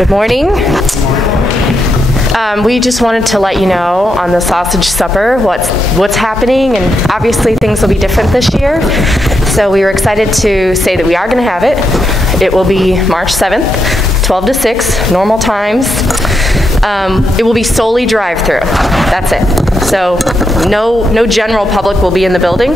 Good morning. Um, we just wanted to let you know on the sausage supper what's what's happening, and obviously things will be different this year. So we were excited to say that we are going to have it. It will be March 7th, 12 to 6, normal times. Um, it will be solely drive-through. That's it. So no no general public will be in the building.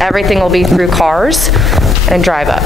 Everything will be through cars and drive up.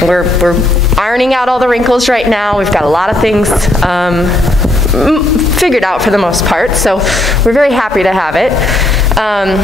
We're, we're ironing out all the wrinkles right now. We've got a lot of things um, figured out for the most part, so we're very happy to have it. Um,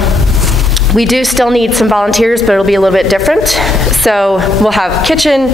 we do still need some volunteers, but it'll be a little bit different. So we'll have kitchen,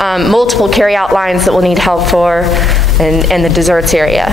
um, multiple carry-out lines that we'll need help for, and, and the desserts area.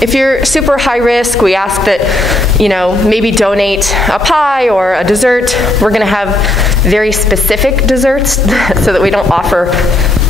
If you're super high risk, we ask that, you know, maybe donate a pie or a dessert. We're going to have very specific desserts so that we don't offer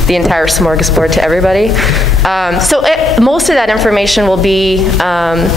the entire smorgasbord to everybody. Um, so it, most of that information will be um,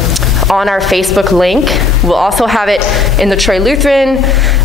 on our Facebook link. We'll also have it in the Troy Lutheran.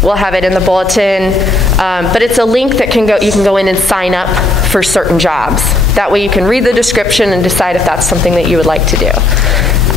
We'll have it in the bulletin. Um, but it's a link that can go. You can go in and sign up for certain jobs. That way, you can read the description and decide if that's something that you would like to do.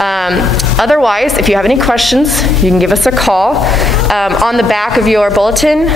Um, otherwise, if you have any questions, you can give us a call. Um, on the back of your bulletin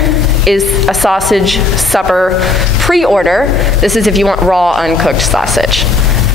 is a sausage supper pre-order. This is if you want raw, uncooked sausage.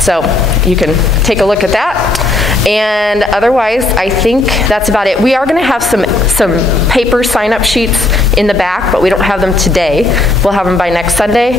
So you can take a look at that. And otherwise, I think that's about it. We are going to have some, some paper sign-up sheets in the back, but we don't have them today. We'll have them by next Sunday.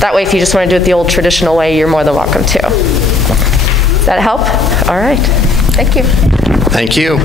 That way, if you just want to do it the old traditional way, you're more than welcome to. Does that help? All right. Thank you. Thank you.